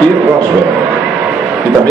e Roswell. E também